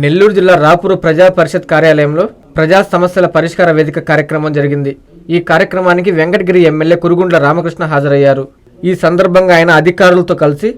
నెల్లూరు జిల్లా రాపూరు ప్రజా పరిషత్ కార్యాలయంలో ప్రజా సమస్యల పరిష్కార వేదిక కార్యక్రమం జరిగింది. ఈ కార్యక్రమానికి వెంకటగిరి ఎమ్మెల్యే కురుగుండ్ల రామకృష్ణ హాజరయ్యారు. ఈ సందర్భంగా ఆయన అధికారులతో కలిసి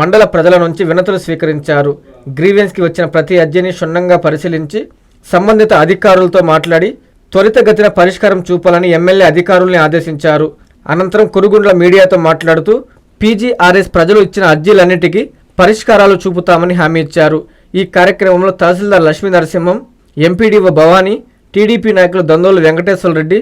మండల ప్రజల నుంచి వినతులు స్వీకరించారు. గ్రీవెన్స్కి వచ్చిన ప్రతి అర్జీని క్షుణ్ణంగా పరిశీలించి సంబంధిత అధికారులతో మాట్లాడి త్వరితగతిన పరిష్కారం చూపాలని ఎమ్మెల్యే అధికారుల్ని ఆదేశించారు. అనంతరం కురుగుండ్ల మీడియాతో మాట్లాడుతూ పీజీఆర్ఎస్ ప్రజలు ఇచ్చిన అర్జీలన్నిటికీ పరిష్కారాలు చూపుతామని హామీ ఇచ్చారు. ఈ కార్యక్రమంలో తహసీల్దార్ లక్ష్మీ నరసింహం ఎంపీడీఓ భవానీ టీడీపీ నాయకులు దందోలు వెంకటేశ్వర రెడ్డి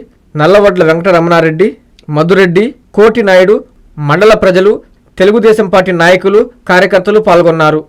నల్లవడ్ల వెంకటరమణారెడ్డి మధురెడ్డి కోటి నాయుడు మండల ప్రజలు తెలుగుదేశం పార్టీ నాయకులు కార్యకర్తలు పాల్గొన్నారు.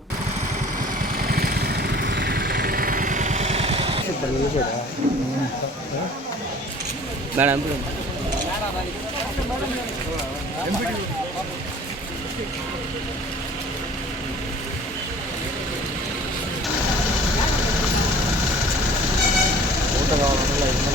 మేడం. ಊಟಕ್ಕೆ ಅವನ್ನೆಲ್ಲ ಇದು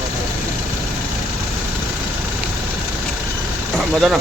ಮದನ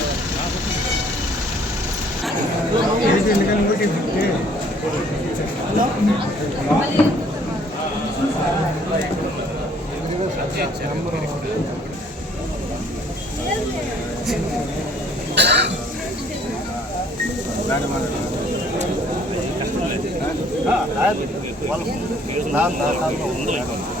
ನಾನು ನಾನು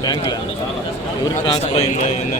బ్యాంక్లో ఎవరికి ట్రాన్స్ఫర్ అయిందా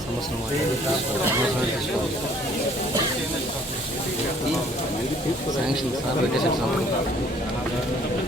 సంవత్సరం సంవత్సరం శాంక్షన్ సార్ పెట్టేసారు సంవత్సరం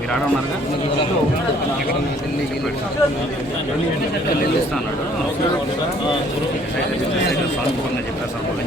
మీరు ఆడ ఉన్నారుగా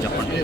చెప్పండి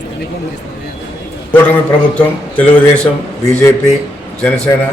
కూటమి ప్రభుత్వం తెలుగుదేశం బీజేపీ జనసేన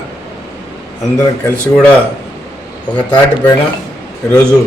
అందరం కలిసి కూడా ఒక తాటిపైన ఈరోజు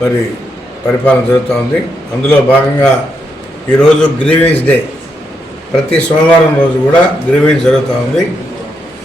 మరి పరిపాలన జరుగుతూ ఉంది. అందులో భాగంగా ఈరోజు గ్రీవెన్స్ డే. ప్రతి సోమవారం రోజు కూడా గ్రీవెన్స్ జరుగుతూ ఉంది.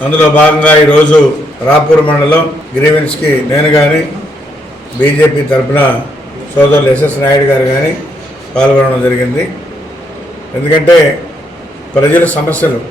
అందులో భాగంగా ఈరోజు రాపూర్ మండలం గ్రీవెన్స్కి నేను కానీ బీజేపీ తరఫున సోదరులు ఎస్ఎస్ నాయుడు గారు కానీ పాల్గొనడం జరిగింది. ఎందుకంటే ప్రజల సమస్యలు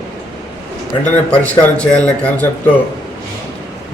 వెంటనే పరిష్కారం చేయాలనే కాన్సెప్ట్తో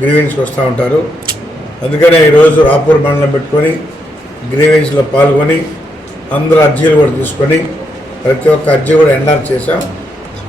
గ్రీవెన్స్కి వస్తూ ఉంటారు. అందుకనే ఈరోజు రాపూర్ మండలం పెట్టుకొని గ్రీవెన్స్లో పాల్గొని అందరూ అర్జీలు కూడా తీసుకొని ప్రతి ఒక్క అర్జీ కూడా ఎండార్ చేశాం.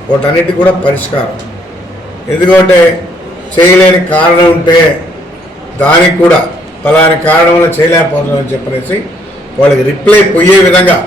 వాటన్నిటికి కూడా పరిష్కారం. ఎందుకంటే చేయలేని కారణం ఉంటే దానికి కూడా ఫలాని కారణం వల్ల చేయలేకపోతున్నామని చెప్పనేసి వాళ్ళకి రిప్లై పోయే విధంగా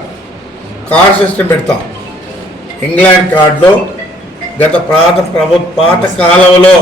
కార్డ్ సిస్టమ్ పెడతాం. ఇంగ్లాండ్ కార్డులో గత పాత ప్రభు పాత కాలంలో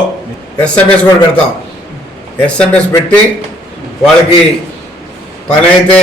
ఎస్ఎంఎస్ కూడా పెడతాం. ఎస్ఎంఎస్ పెట్టి వాళ్ళకి పని అయితే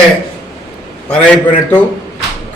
పని అయిపోయినట్టు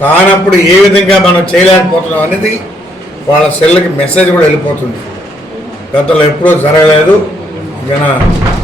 కానప్పుడు ఏ విధంగా మనం చేయలేకపోతున్నాం అనేది వాళ్ళ సెల్కి మెసేజ్ కూడా వెళ్ళిపోతుంది. గతంలో ఎప్పుడూ జరగలేదు. జన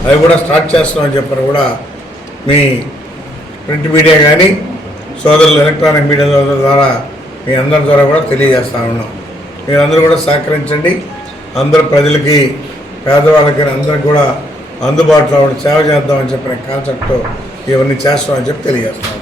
అవి కూడా స్టార్ట్ చేస్తున్నామని చెప్పని కూడా మీ ప్రింట్ మీడియా కానీ సోదరులు ఎలక్ట్రానిక్ మీడియా ద్వారా మీ అందరి ద్వారా కూడా తెలియజేస్తా ఉన్నాం. మీరందరూ కూడా సహకరించండి. అందరు ప్రజలకి పేదవాళ్ళకి అందరికి కూడా అందుబాటులో ఉండి సేవ చేద్దామని చెప్పిన కాన్సెప్ట్తో ఇవన్నీ చేస్తామని చెప్పి తెలియజేస్తాం